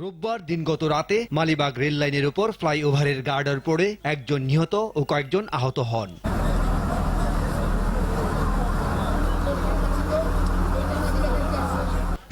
রোববার দিনগত রাতে মালিবাগ রেল লাইনের উপর ফ্লাইওভারের গার্ডার পড়ে একজন নিহত ও কয়েকজন আহত হন।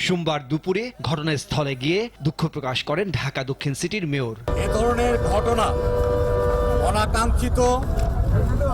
সোমবার দুপুরে ঘটনাস্থলে গিয়ে দুঃখ প্রকাশ করেন ঢাকা দক্ষিণ সিটির মেয়র। এ ধরনের ঘটনা অনাকাঙ্ক্ষিত,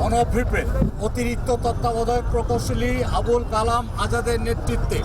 অনভিপ্রেত, অতিরিক্ত তত্ত্বাবধায়ক প্রকৌশলী আবুল কালাম আজাদের নেতৃত্বে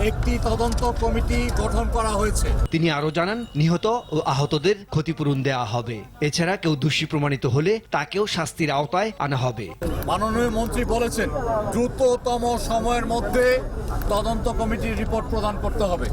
একটি তদন্ত কমিটি গঠন করা হয়েছে। তিনি আরও জানান নিহত ও আহতদের ক্ষতিপূরণ দেওয়া হবে। এছাড়া কেউ দোষী প্রমাণিত হলে তাকেও শাস্তির আওতায় আনা হবে। মাননীয় মন্ত্রী বলেছেন দ্রুততম সময়ের মধ্যে তদন্ত কমিটির রিপোর্ট প্রদান করতে হবে।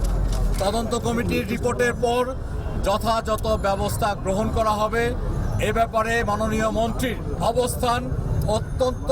তদন্ত কমিটির রিপোর্টের পর যথাযথ ব্যবস্থা গ্রহণ করা হবে। এ ব্যাপারে মাননীয় মন্ত্রীর অবস্থান অত্যন্ত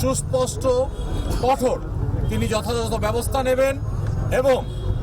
সুস্পষ্ট কঠোর। তিনি যথাযথ ব্যবস্থা নেবেন। এবং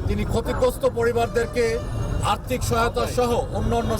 তিনি ক্ষতিগ্রস্ত পরিবারদেরকে আর্থিক সহায়তা সহ অন্যান্য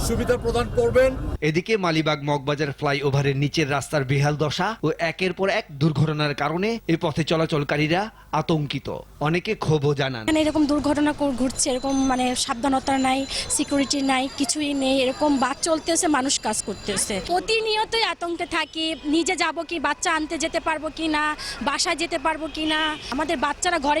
সুবিধা প্রদান করবেন। এদিকে মালিবাগ মগবাজার ফ্লাইওভারের নিচের রাস্তার বেহাল দশা ও একের পর এক দুর্ঘটনার কারণে এ পথে চলাচলকারীরা আতঙ্কিত। অনেকে ক্ষোভও জানান। এখানে এরকম দুর্ঘটনা কর- ঘটছে এরকম মানে সাবধানতা নাই সিকিউরিটি নাই কিছুই নেই এরকম বাস চলতেছে মানুষ কাজ করতেছে। প্রতিনিয়তই আতঙ্কে থাকি নিজে যাব কি বাচ্চা আনতে যেতে পারব কি না বাসায় যেতে পারব কি না আমাদের বাচ্চারা ঘরে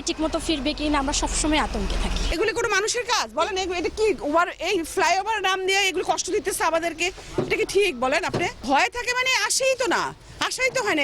ঠিকমতো ফিরবে কি না আমরা সবসময় আতঙ্কে থাকি। এগুলি কোনো মানুষের কাজ? বলেন এটা কি ওভার এই ফ্লাইওভার নাম দিয়ে এগুলো কষ্ট দিতেছে আমাদেরকে। এটা কি ঠিক বলেন আপনি? ভয় থাকে মানে আসেই তো না আসাই তো হয় না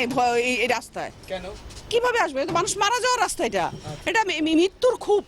এই রাস্তায়। কেন? কীভাবে আসবে? মানুষ মারা যাওয়ার রাস্তা এটা। এটা মৃত্যুর খুব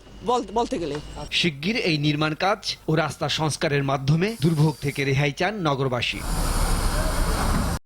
বলতে গেলে। শিগগির এই নির্মাণ কাজ ও রাস্তা সংস্কারের মাধ্যমে দুর্ভোগ থেকে রেহাই চান নগরবাসী।